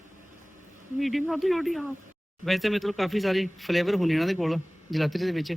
ਮੀਡੀਅਮ ਆ ਤੇ ਛੋਟੀ ਆ। ਵੈਸੇ ਤਾਂ ਮਤਲਬ ਕਾਫੀ ਸਾਰੇ ਫਲੇਵਰ ਹੁੰਦੇ ਇਹਨਾਂ ਦੇ ਕੋਲ ਜਲਾਤਰੀ ਦੇ ਵਿੱਚ।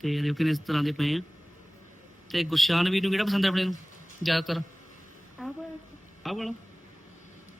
ਤੇ ਇਹ ਦੇਖੋ ਕਿੰਨੇ ਇਸ ਤਰ੍ਹਾਂ ਦੇ ਪਏ ਆ। ਤੇ ਗੁਸ਼ਾਨ ਵੀਰ ਨੂੰ ਕਿਹੜਾ ਪਸੰਦ ਹੈ ਆਪਣੇ ਨੂੰ ਜ਼ਿਆਦਾਤਰ? ਆ ਹੋਇਆ ਆਹ ਵਾਲਾ?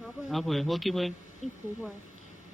ਆ ਹੋਇਆ ਆਹ ਹੋਇਆ ਹੋਰ ਕੀ ਹੋਇਆ? ਇੱਕ ਉਹ ਹੋਇਆ।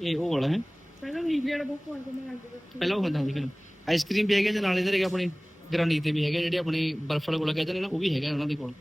ਇਹ ਉਹ ਵਾਲਾ ਹੈ। ਪਹਿਲਾਂ ਨੀਲੇ ਵਾਲਾ ਬਹੁਤ ਪਸੰਦ ਮੈਂ ਅੱਗੇ ਪਹਿਲਾਂ ਉਹ ਹੁੰਦਾ ਸੀ ਫਿਲਮ ਆਈਸਕ੍ਰੀਮ ਵੀ ਹੈਗੇ ਤੇ ਨਾਲ ਇਧਰ ਹੈਗਾ ਆਪਣੇ ਗਰਾਨੀ ਤੇ ਵੀ ਹੈਗੇ ਜਿਹੜੇ ਆਪਣੇ ਬਰਫ ਵਾਲਾ ਗੋਲਾ ਕਹਿੰਦੇ ਨੇ ਨਾ ਉਹ ਵੀ ਹੈਗਾ ਉਹਨਾਂ ਦੇ ਕੋਲ।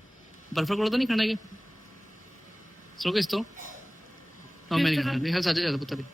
ਬਰਫ ਗੋਲਾ ਤਾਂ ਨਹੀਂ ਖਾਣਾ ਹੈਗਾ? ਸੋ ਕਿਸ ਤੋਂ? ਮੈਂ ਨਹੀਂ ਖਾਣਾ ਨਹੀਂ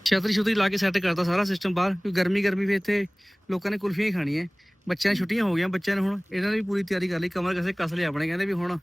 ਛਤਰੀ ਛੁਤਰੀ ਲਾ ਕੇ ਸੈੱਟ ਕਰਤਾ ਸਾਰਾ ਸਿਸਟਮ ਬਾਹਰ ਕਿਉਂਕਿ ਗਰਮੀ ਗਰਮੀ ਵੀ ਇੱਥੇ ਲੋਕਾਂ ਨੇ ਕੁਲਫੀਆਂ ਹੀ ਖਾਣੀਆਂ। ਬੱਚਿਆਂ ਦੀਆਂ ਛੁੱਟੀਆਂ ਹੋ ਗਈਆਂ ਬੱਚਿਆਂ ਨੇ ਹੁਣ ਇਹਨਾਂ ਨੇ ਵੀ ਪੂਰੀ ਤਿਆਰੀ ਕਰ ਲਈ ਕਮਰ ਕਸੇ ਕਸ ਲਿਆ ਆਪਣੇ ਕਹਿੰਦੇ ਵੀ ਹੁਣ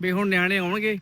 ਵੀ ਹੁਣ ਨਿਆਣੇ ਆਉਣਗੇ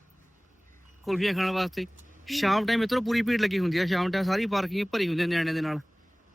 ਕੁਲਫੀਆਂ ਖਾਣ ਵਾਸਤੇ। ਸ਼ਾਮ ਟਾਈਮ ਮਿੱਤਰੋ ਪੂਰੀ ਭੀੜ ਲੱਗੀ ਹੁੰਦੀ ਆ ਸ਼ਾਮ ਟਾਈਮ ਸਾਰੀ ਪਾਰਕਿੰਗ ਭਰੀ ਹੁੰਦੀ ਆ ਨਿਆਣਿਆਂ ਦੇ ਨਾਲ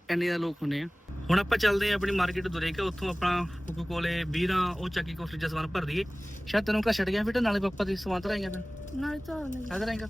ਇੰਨੇ ਦਾ ਲੋਕ ਹੁੰਨੇ ਆ। ਹੁਣ ਆਪਾਂ ਚੱਲਦੇ ਆ ਆਪਣੀ ਮਾਰਕੀਟ ਦੁਰੇਕਾ ਉੱਥੋਂ ਆਪਣਾ ਕੋਕੋ ਕੋਲੇ ਬੀਰਾਂ ਉਹ ਚੱਕੀ ਕੋ ਫਰਿੱਜਾਂ ਸਮਾਨ ਭਰ ਦਈਏ। ਸ਼ਾਇਦ ਤੈਨੂੰ ਕਾ ਛੱਡ ਗਿਆ ਫਿਰ ਨਾਲੇ ਪਾਪਾ ਦੀ ਸਮਾਨ ਤਰਾਏਗਾ ਫਿਰ। ਨਾਲੇ ਤਾਂ ਨਹੀਂ ਕਾਹਦਾ ਰਹੇਗਾ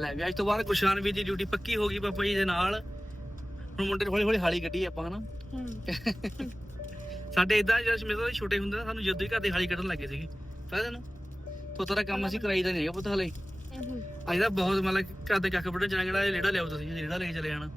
ਲੈ ਵੀ ਅੱਜ ਤੋਂ ਬਾਅਦ ਗੁਸ਼ਾਨ ਵੀ ਦੀ ਡਿਊਟੀ ਪੱਕੀ ਹੋ ਗਈ ਪਾਪਾ ਜੀ ਦੇ ਨਾਲ। ਹੁਣ ਮੁੰਡੇ ਹੌਲੀ ਹੌਲੀ ਹਾਲੀ ਕੱਢੀ ਆਪਾਂ ਹਨਾ? ਸਾਡੇ ਇਦਾਂ ਜਦ ਮੇਰੇ ਤੋਂ ਛੋਟੇ ਹੁੰਦੇ ਨਾ ਸਾਨੂੰ ਜਦੋਂ ਹੀ ਘਰ ਦੇ ਹਾਲੀ ਕੱਢਣ ਲੱਗੇ ਸੀਗੇ। ਪਤਾ ਤੈਨੂੰ? ਤੋ ਤੇਰਾ ਕੰਮ ਅਸੀਂ ਕਰਾਈਦਾ ਨਹੀਂ ਹੈਗਾ ਪੁੱਤ ਹਲੇ। ਅੱਜ ਤਾਂ ਬਹੁਤ ਮਤਲਬ ਘਰ ਦੇ ਕੱਖ ਵੱਢਣ ਜਾਣਾ ਕਿਹੜਾ ਰੇੜਾ ਲਿਆਓ ਤੁਸੀਂ ਰੇੜਾ ਲੈ ਕੇ ਚਲੇ ਜਾਣਾ।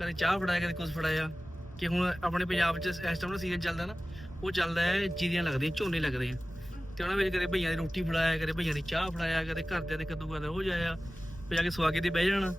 ਕਦੇ ਚਾਹ ਫੜਾਇਆ ਕਦੇ ਕੁਝ ਫੜਾਇਆ। ਕਿ ਹੁਣ ਆਪਣੇ ਪੰਜਾਬ 'ਚ ਇਸ ਟਾਈਮ ਦਾ ਸੀਜ਼ਨ ਚੱਲਦਾ ਨਾ ਉਹ ਚੱਲਦਾ ਹੈ ਜੀਰੀਆਂ ਲੱਗਦੀਆਂ ਝੋਨੇ ਲੱਗਦੇ ਆ। ਤੇ ਉਹਨਾਂ ਵਿੱਚ ਕਦੇ ਭਈਆਂ ਦੀ ਰੋਟੀ ਫੜਾਇਆ ਕਦੇ ਭਈਆਂ ਦੀ ਚਾਹ ਫੜਾਇਆ ਕਦੇ ਘਰਦਿਆਂ ਦੇ ਕੱਦੂ ਕਦੇ ਹੋ ਜਾਇਆ। ਜਾ ਕੇ ਸਵਾਗੇ ਤੇ ਬਹਿ ਜਾਣਾ।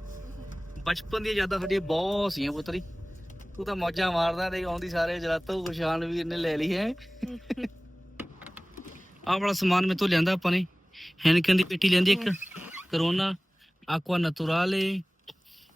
ਬਚਪਨ ਦੀਆਂ ਯਾਦਾਂ ਸਾਡੀਆਂ ਬਹੁਤ ਸੀਆਂ ਪੁੱਤਰੀ। ਤੂੰ ਤਾਂ ਮੌਜਾਂ ਮਾਰਦਾ ਤੇ ਆਉਂਦੀ ਸਾਰੇ ਜਰਾਤੋਂ ਗੁਸ਼ਾਨ ਵੀਰ ਨੇ ਲੈ ਲਈ ਹੈ। ਆਹ ਵਾਲਾ ਸਮਾਨ ਮੇਰੇ ਤੋਂ ਲਿਆਂਦਾ ਆਪਾਂ ਨੇ। ਹੈਨਕਨ ਦੀ ਪੇਟੀ ਲਿਆਂਦੀ ਇੱਕ। ਕਰੋਨਾ ਆਕਵਾ ਨੈਚੁਰਾਲੇ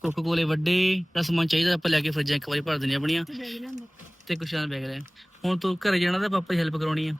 ਕੋਕੋ ਕੋਲੇ ਵੱਡੇ। ਦਾ ਸਮਾਨ ਚਾਹੀਦਾ ਆਪਾਂ ਲੈ ਕੇ ਫਰਿੱਜਾਂ ਇੱਕ ਵਾਰੀ ਭਰ ਦਿੰਦੇ ਆਪਣੀਆਂ। ਤੇ ਤੇ ਕੁਸ਼ਾਨ ਬੈਗ ਲੈ। ਹੁਣ ਤੂੰ ਘਰੇ ਜਾਣਾ ਤਾਂ ਪਾਪਾ ਹੈਲਪ ਕਰਾਉਣੀ ਆ।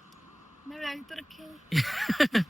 ਮੈਂ ਬੈਗ ਤਾਂ ਰੱਖਿਆ।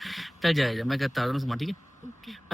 ਚੱਲ ਜਾਇਆ ਜਾ ਮੈਂ ਕਹਤਾ ਤੈਨੂੰ ਸਮਾਨ ਠੀਕ ਹੈ?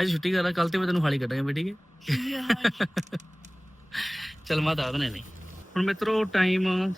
ਅੱਜ ਛੁੱਟੀ ਕਰ ਕੱਲ ਤੇ ਮੈਂ ਤੈਨੂੰ ਹਾਲੀ ਕੱਢਾਂਗਾ ਠੀਕ ਹੈ ਚਲ ਮੈਂ ਦੱਸ ਦਨੇ ਨਹੀਂ ਹੁਣ ਮਿੱਤਰੋ ਟਾਈਮ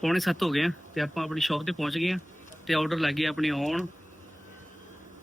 ਪੌਣੇ 7 ਹੋ ਗਏ ਆ ਤੇ ਆਪਾਂ ਆਪਣੀ ਸ਼ਾਪ ਤੇ ਪਹੁੰਚ ਗਏ ਆ ਤੇ ਆਰਡਰ ਲੱਗ ਗਿਆ ਆਪਣੀ ਆਉਣ।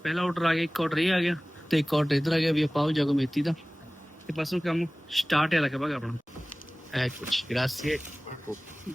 ਪਹਿਲਾ ਆਰਡਰ ਆ ਗਿਆ ਇੱਕ ਆਰਡਰ ਇਹ ਆ ਗਿਆ ਤੇ ਇੱਕ ਆਰਡਰ ਇਧਰ ਆ ਗਿਆ ਵੀ ਆਪਾਂ ਉਹ ਜਗੋ ਮੇਤੀ ਦਾ। ਤੇ ਬਸ ਉਹ ਕੰਮ ਸਟਾਰਟ ਹੈ ਲਗਭਗ ਆਪਣਾ। ਐ ਕੁਛ ਗ੍ਰਾਸੀਏ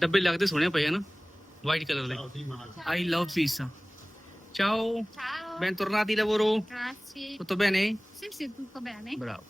ਡੱਬੇ ਲੱਗਦੇ ਸੋਹਣੇ ਪਏ ਆ ਨਾ ਵਾਈਟ ਕਲਰ ਦੇ। I love pizza ciao. Ciao. bentornati lavoro. Grazie. tutto bene? Sì, sì, tutto bene. Bravo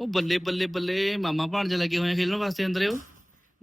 ਉਹ ਬੱਲੇ ਬੱਲੇ ਬੱਲੇ ਮਾਮਾ ਭਾਣਜਾ ਲੱਗੇ ਹੋਏ ਆ ਖੇਲਣ ਵਾਸਤੇ ਅੰਦਰੇ ਉਹ।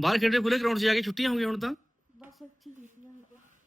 ਬਾਹਰ ਖੇਡੇ ਖੁੱਲੇ ਗਰਾਊਂਡ 'ਚ ਜਾ ਕੇ ਛੁੱਟੀਆਂ ਹੋ ਗਈਆਂ ਹੁਣ ਤਾਂ।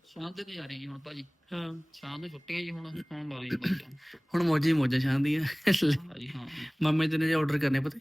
ਸ਼ਾਮ ਤੇ। ਨਜ਼ਾਰੇ ਜੀ ਹੁਣ ਭਾਜੀ। ਹਾਂ। ਸ਼ਾਮ ਨੂੰ ਛੁੱਟੀਆਂ ਜੀ ਹੁਣ ਹੁਣ ਲਾ ਲਈ ਬੱਚਾ ਹੁਣ ਮੌਜਾਂ ਹੀ ਮੌਜਾਂ ਸ਼ਾਨ ਦੀਆਂ। ਹਾਂਜੀ ਹਾਂ। ਮਾਮੇ ਤੇ ਨੇ ਜੇ ਆਰਡਰ ਕਰਨੇ ਪਤੇ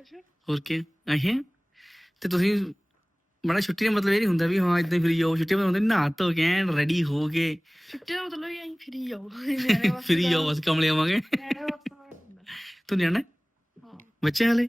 ਅੱਛਾ। ਹੋਰ ਕੀ ਅਹੀਂ ਤੇ ਤੁਸੀਂ ਬੜਾ ਛੁੱਟੀ ਦਾ ਮਤਲਬ ਇਹ ਨਹੀਂ ਹੁੰਦਾ ਵੀ ਹਾਂ ਇਦਾਂ ਫਰੀ ਜਾਓ ਛੁੱਟੀ ਦਾ ਮਤਲਬ ਨਹਾ ਧੋ ਕੇ ਐਨ ਰੈਡੀ ਹੋ ਕੇ। ਛੁੱਟੀ ਦਾ ਮਤਲਬ ਇਹ ਫਰੀ ਜਾਓ ਫਰੀ ਜਾਓ ਬਸ ਕਮਲੇ ਆਵਾਂਗੇ। ਤਾਂ ਹੁੰਦਾ। ਤੂੰ ਨਿਆਣਾ ਹਾਂ ਬੱਚੇ ਹਲੇ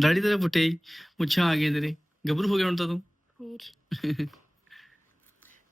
ਦਾੜੀ ਤੇਰੇ ਪੁੱਟੇ ਮੁੱਛਾਂ ਆ ਗਈਆਂ ਤੇਰੇ। ਗੱਭਰੂ ਹੋ ਗਿਆ ਹੁਣ ਤਾਂ ਤੂੰ। ਹੋਰ?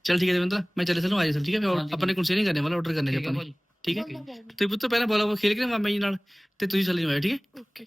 ਚਲ ਠੀਕ ਹੈ ਦੇਵਿੰਦਰ ਮੈਂ ਚੱਲੇ ਚਲੋ ਆ ਜਾ ਠੀਕ ਹੈ? ਆਪਣੇ ਕੋਲ ਨਹੀਂ ਕਰਨੇ ਵਾਲਾ ਆਰਡਰ ਕਰਨੇ ਜੀ ਹੈ ਆਪਾਂ ਠੀਕ ਹੈ? ਤੁਸੀਂ ਪੁੱਤ ਪਹਿਲਾਂ ਬੋਲੋ ਖੇਲ ਕੇ ਮਾਮਾ ਜੀ ਨਾਲ ਤੇ ਤੁਸੀਂ ਚੱਲੇ ਜਾਓ ਠੀਕ ਹੈ? ਓਕੇ।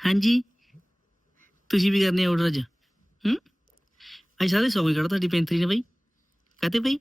ਹਾਂਜੀ। ਤੁਸੀਂ ਵੀ ਕਰਨੇ ਆਰਡਰ ਅੱਜ। ਹੂੰ? ਅੱਜ ਸਾਰੇ ਸੌਂ ਕੱਢ ਤੁਹਾਡੀ ਪੈਂਤਰੀ ਨੇ ਬਾਈ ਕਹਤੇ ਬਾਈ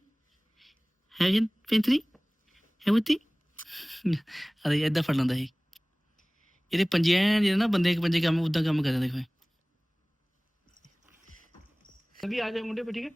ਹੈ ਜਨ ਪੈਂਤਰੀ ਹੈ ਮੁੱਤੀ ਅਰੇ ਏਦਾਂ ਫੜ ਲੈਂਦਾ ਇਹ ਇਹਦੇ ਪੰਜੇ ਐਂ ਜਿਹੜੇ ਨਾ ਬੰਦੇ ਇੱਕ ਪੰਜੇ ਕੰਮ ਉਦਾਂ ਕੰਮ ਕਰਦੇ ਦੇਖੋ ਸਭੀ ਆ ਜਾਓ ਮੁੰਡੇ ਪੇ ਠੀਕ ਹੈ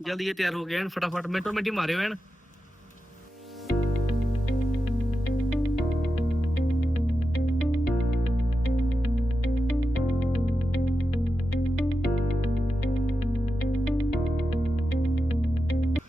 ਜਲਦੀ ਇਹ ਤਿਆਰ ਹੋ ਗਏ ਹਨ ਫਟਾਫਟ ਮਿੰਟੋ ਮਿੰਟੀ ਮਾਰਿਓ ਐਨ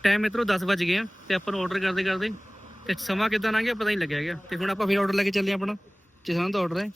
ਟਾਈਮ ਮਿੱਤਰੋ 10 ਵਜ ਗਏ ਆ ਤੇ ਆਪਾਂ ਨੂੰ ਆਰਡਰ ਕਰਦੇ ਕਰਦੇ ਤੇ ਸਮਾਂ ਕਿਦਾਂ ਲੰਘ ਗਿਆ ਪਤਾ ਹੀ ਲੱਗਿਆ ਹੈਗਾ। ਤੇ ਹੁਣ ਆਪਾਂ ਫਿਰ ਆਰਡਰ ਲੈ ਕੇ ਚੱਲੇ ਆਪਣਾ। ਜਿਸਾਂ ਦਾ ਆਰਡਰ ਹੈ।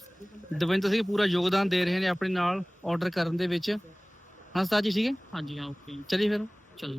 ਦਵਿੰਦਰ ਸਿੰਘ ਪੂਰਾ ਯੋਗਦਾਨ ਦੇ ਰਹੇ ਨੇ ਆਪਣੇ ਨਾਲ ਆਰਡਰ ਕਰਨ ਦੇ ਵਿੱਚ। ਹਾਂ ਉਸਤਾਦ ਜੀ ਠੀਕ ਹੈ? ਹਾਂਜੀ ਹਾਂ ਓਕੇ ਚਲਿਏ ਫਿਰ। ਚਲੋ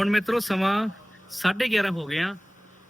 ਹੁਣ ਮਿੱਤਰੋ ਸਮਾਂ 11:30 ਹੋ ਗਿਆ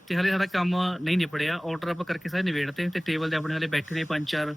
ਤੇ ਹਲੇ ਸਾਡਾ ਕੰਮ ਨਹੀਂ ਨਿਪੜਿਆ। ਆਰਡਰ ਆਪਾਂ ਕਰਕੇ ਸਾਰੇ ਨਿਬੇੜਤੇ ਤੇ ਟੇਬਲ ਤੇ ਆਪਣੇ ਹਲੇ ਬੈਠੇ ਨੇ ਪੰਜ ਚਾਰ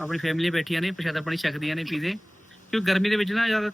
ਆਪਣੀ ਫੈਮਿਲੀ ਬੈਠੀਆਂ ਨੇ ਪ੍ਰਸ਼ਾਦਾ ਪਾਣੀ ਛਕਦੀਆਂ ਨੇ ਪੀਦੇ ਕਿਉਂ ਗਰਮੀ ਦੇ ਵਿੱਚ ਨਾ ਯਾਰ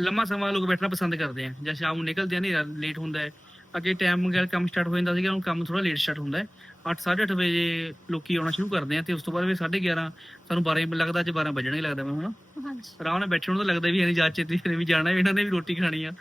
ਲੰਮਾ ਸਮਾਂ ਲੋਕ ਬੈਠਣਾ ਪਸੰਦ ਕਰਦੇ ਆ। ਜਾਂ ਸ਼ਾਮ ਨੂੰ ਨਿਕਲਦੇ ਆ ਨਹੀਂ ਲੇਟ ਹੁੰਦਾ ਹੈ। ਅੱਗੇ ਟਾਈਮ ਗੱਲ ਕੰਮ ਸਟਾਰਟ ਹੋ ਜਾਂਦਾ ਸੀਗਾ ਹੁਣ ਕੰਮ ਥੋੜਾ ਲੇਟ ਸਟਾਰਟ ਹੁੰਦਾ ਹੈ। 8:30 ਵਜੇ ਲੋਕੀ ਆਉਣਾ ਸ਼ੁਰੂ ਕਰਦੇ ਆ ਤੇ ਉਸ ਤੋਂ ਬਾਅਦ ਫਿਰ 11:30 ਸਾਨੂੰ 12 ਲੱਗਦਾ ਅੱਜ 12 ਵੱਜਣੇ ਲੱਗਦਾ ਮੈਨੂੰ ਹਨਾ ਹਾਂਜੀ। ਆਰਾਮ ਨਾਲ ਬੈਠਣ ਨੂੰ ਤਾਂ ਲੱਗਦਾ ਵੀ ਨਹੀਂ ਜਾ ਚੇਤੀ ਵੀ ਜਾਣਾ ਵੀ ਇਹਨਾਂ ਨੇ ਵੀ ਰੋਟੀ ਖਾਣੀ ਆ।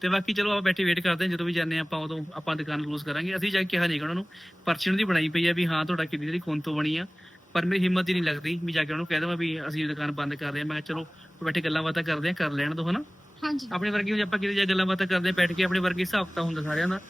ਤੇ ਬਾਕੀ ਚਲੋ ਆਪਾਂ ਬੈਠੇ ਵੇਟ ਕਰਦੇ ਹਾਂ ਜਦੋਂ ਵੀ ਜਾਂਦੇ ਹਾਂ ਆਪਾਂ ਉਦੋਂ ਆਪਾਂ ਦੁਕਾਨ ਕਲੋਜ਼ ਕਰਾਂਗੇ। ਅਸੀਂ ਜਾ ਕੇ ਕਿਹਾ ਨਹੀਂ ਉਹਨਾਂ ਨੂੰ ਪਰਚੀ ਦੀ ਬਣਾਈ ਪਈ ਆ ਵੀ ਹਾਂ ਤੁਹਾਡਾ ਕਿੰਨੀ ਜਿਹੜੀ ਖੁੰਨ ਤੋਂ ਬਣੀ ਆ। ਪਰ ਮੇਰੀ ਹਿੰਮਤ ਹੀ ਨਹੀਂ ਲੱਗਦੀ ਵੀ ਜਾ ਕੇ ਉਹਨੂੰ ਕਹਿ ਦਵਾਂ ਵੀ ਅਸੀਂ ਦੁਕਾਨ ਬੰਦ ਕਰ ਰਹੇ ਹਾਂ। ਮੈਂ ਕਿਹਾ ਚਲੋ ਬੈਠੇ ਗੱਲਾਂ ਬਾਤਾਂ ਕਰਦੇ ਹਾਂ ਕਰ ਲੈਣ ਦੋ ਹਨਾ? ਹਾਂਜੀ। ਆਪਣੇ ਵਰਗੀ ਜੇ ਆਪਾਂ ਕਿਤੇ ਜਾ ਗੱਲਾਂ ਬਾਤਾਂ ਕਰਦੇ ਹਾਂ ਬੈਠ ਕੇ ਆਪਣੇ ਵਰਗੀ ਹਿਸਾਬ ਤਾਂ ਹੁੰਦਾ ਸਾਰਿਆਂ ਦਾ।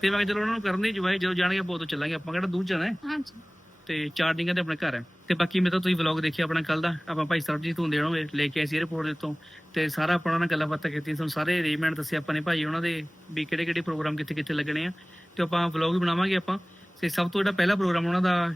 ਤੇ ਮੈਂ ਕਿਹਾ ਚਲੋ ਉਹਨਾਂ ਨੂੰ ਕਰਨ ਦੀ ਜਵਾਈ ਜਦੋਂ ਜਾਣਗੇ ਆਪਾਂ ਉਦੋਂ ਚੱਲਾਂਗੇ। ਆਪਾਂ ਕਿਹੜਾ ਦੂਰ ਜਾਣਾ ਹੈ? ਹਾਂਜੀ। ਤੇ ਚਾਰ ਦਿਨਾਂ ਤੇ ਆਪਣੇ ਘਰ ਹੈ। ਤੇ ਬਾਕੀ ਮੇਰੇ ਤੋਂ ਤੁਸੀਂ ਵਲੌਗ ਦੇਖਿਆ ਆਪਣਾ ਕੱਲ ਦਾ, ਆਪਾਂ ਭਾਈ ਸਰਬਜੀਤ ਹੁੰਦੇ ਉਹਨਾਂ ਲੈ ਕੇ ਆਏ ਸੀ 에어ਪੋਰਟ ਦੇ ਤੋਂ ਤੇ ਸਾਰਾ ਆਪਾਂ ਉਹਨਾਂ ਨਾਲ ਗੱਲਾਂ ਬਾਤਾਂ ਕੀਤੀਆਂ ਤੁਹਾਨੂੰ ਸਾਰੇ ਅਰੇਂਜਮੈਂਟ ਦੱਸੇ ਆਪਾਂ ਨੇ ਭਾਈ ਉਹਨਾਂ ਦੇ ਵੀ ਕਿਹੜੇ ਕਿਹੜੇ ਪ੍ਰੋਗਰਾਮ ਕਿੱਥੇ ਕਿੱਥੇ ਲੱਗਣੇ ਆ, ਤੇ ਆਪਾਂ ਵਲੌਗ ਵੀ ਬਣਾਵਾਂਗੇ ਆਪਾਂ, ਤੇ ਸਭ ਤੋਂ ਜਿਹੜਾ ਪਹਿਲਾ ਪ੍ਰੋਗਰਾਮ ਉਹਨਾਂ ਦਾ,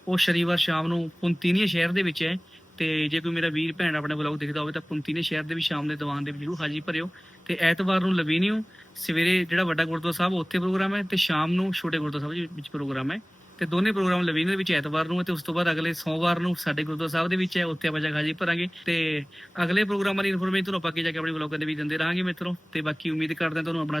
ਉਹ ਸ਼ਨੀਵਾਰ ਸ਼ਾਮ ਨੂੰ ਪੁੰਤੀਨੀਆ ਸ਼ਹਿਰ ਦੇ ਵਿੱਚ ਹੈ, ਤੇ ਜੇ ਕੋਈ ਮੇਰਾ ਵੀਰ ਭੈਣ ਆਪਣੇ ਵਲੌਗ ਦੇਖਦਾ ਹੋਵੇ ਤਾਂ ਪੁੰਤੀਨੀਆ ਸ਼ਹਿਰ ਦੇ ਵੀ ਸ਼ਾਮ ਦੇ ਦੀਵਾਨ ਦੇ ਵਿੱਚ ਜਰੂਰ ਹਾਜ਼ਰੀ ਭਰਿਓ, ਤੇ ਐਤਵਾਰ ਨੂੰ ਲਵੀਨੀਓ ਸਵੇਰੇ ਜਿਹੜਾ ਵੱਡਾ ਗੁਰਦੁਆਰਾ ਸਾਹਿਬ, ਉੱਥੇ ਪ੍ਰੋਗਰਾਮ ਹੈ, ਤੇ ਸ਼ਾਮ ਨੂੰ ਛੋਟੇ ਗੁਰਦੁਆਰਾ ਸਾਹਿਬ ਵਿੱਚ ਪ੍ਰੋਗਰਾਮ ਹੈ। ਤੇ ਦੋਨੇ ਪ੍ਰੋਗਰਾਮ ਲਵੀਨੀਓ ਵਿੱਚ ਐਤਵਾਰ ਨੂੰ ਹੈ ਤੇ ਉਸ ਤੋਂ ਬਾਅਦ ਅਗਲੇ ਸੋਮਵਾਰ ਨੂੰ ਸਾਡੇ ਗੁਰਦੁਆਰਾ ਸਾਹਿਬ ਦੇ ਵਿੱਚ ਹੈ, ਉੱਥੇ ਆਪਾਂ ਜਾ ਕੇ ਭਰਾਂਗੇ। ਤੇ ਅਗਲੇ ਪ੍ਰੋਗਰਾਮਾਂ ਦੀ ਇਨਫੋਰਮੇਸ਼ਨ ਤੁਹਾਨੂੰ ਆਪਾਂ ਅੱਗੇ ਜਾ ਕੇ ਆਪਣੇ ਵਲੌਗਾਂ ਦੇ ਵੀ ਦਿੰਦੇ ਰਹਾਂਗੇ ਮਿੱਤਰੋ। ਤੇ ਬਾਕੀ ਉਮੀਦ ਕਰਦੇ ਹਾਂ ਤੁਹਾਨੂੰ ਆਪਣਾ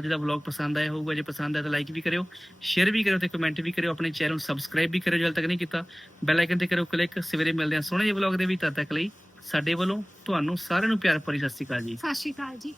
ਜਿਹੜਾ ਵਲੌਗ ਪਸੰਦ ਆਇਆ ਹੋਊਗਾ, ਜੇ ਪਸੰਦ ਆਇਆ ਤਾਂ ਲਾਈਕ ਵੀ ਕਰਿਓ ਸ਼ੇਅਰ ਵੀ ਕਰਿਓ ਤੇ ਕਮੈਂਟ ਵੀ ਕਰਿਓ, ਆਪਣੇ ਚੈਨਲ ਨੂੰ ਸਬਸਕ੍ਰਾਈਬ ਵੀ ਕਰਿਓ ਜੇ ਤੱਕ ਨਹੀਂ ਕੀਤਾ। ਬੈਲ ਆਈਕਨ ਤੇ ਕਰਿਓ ਕਲਿੱਕ ਸਵੇਰੇ ਮਿਲਦੇ ਹਾਂ ਸੋਹਣੇ ਜਿਹੇ ਵਲੌਗ ਦੇ ਵੀ ਤਦ ਤੱਕ ਲਈ ਸਾਡੇ ਵੱਲੋਂ ਤੁਹਾਨੂੰ ਸਾਰਿਆਂ ਨੂੰ ਪਿਆਰ ਭਰੀ ਸਤਿ ਸ਼੍ਰੀ ਅਕਾਲ ਜੀ। ਸਤਿ ਸ਼੍ਰੀ ਅਕਾਲ ਜੀ।